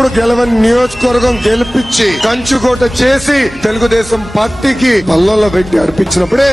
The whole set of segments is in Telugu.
ఎప్పుడు గెలవని నియోజకవర్గం గెలిపించి కంచుకోట చేసి తెలుగుదేశం పార్టీకి పల్లల్లో పెట్టి అర్పించినప్పుడే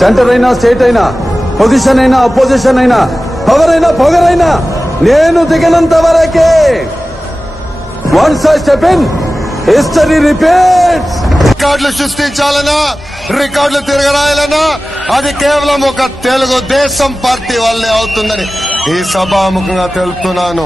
సెంటర్ అయినా స్టేట్ అయినా పొజిషన్ అయినా అపోజిషన్ అయినా పవర్ అయినా పవర్ అయినా నేను దిగినంత వరకే. Once I step in history repeats రికార్డులు సృష్టించాలన్నా రికార్డులు తిరగరాయాలన్నా అది కేవలం ఒక తెలుగుదేశం పార్టీ వల్లే అవుతుందని ఈ సభాముఖంగా తెలుపుతున్నాను.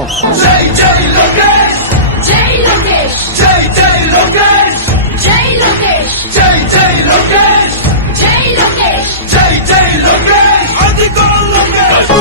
లోకేష్ జై లోకేష్ జై జై లోకేష్ జై లోకేష్ జై జై లోకేష్ అధికం లోకేష్!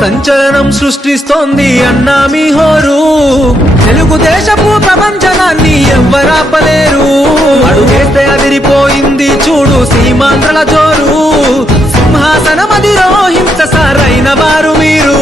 సంచలనం సృష్టిస్తోంది అన్నా మీ హోరు. తెలుగుదేశపు ప్రపంచనాన్ని ఎవ్వరాపలేరు. అడుగేస్తే అదిరిపోయింది చూడు సీమాంధ్రల జోరు. సింహాసనం అధిరోహించ సారైన వారు మీరు.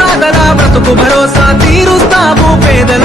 సాగర బ్రతుకు భరోసా తీరుస్తాము పేదల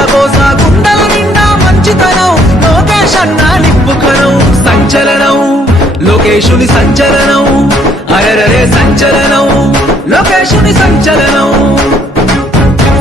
లోకేశుని సంచలనం. అరరరే సంచలనం. లోకేశుని సంచలనం.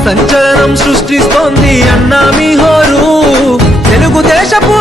సంచలనం సృష్టిస్తోంది అన్నా మీ హోరు. తెలుగుదేశపు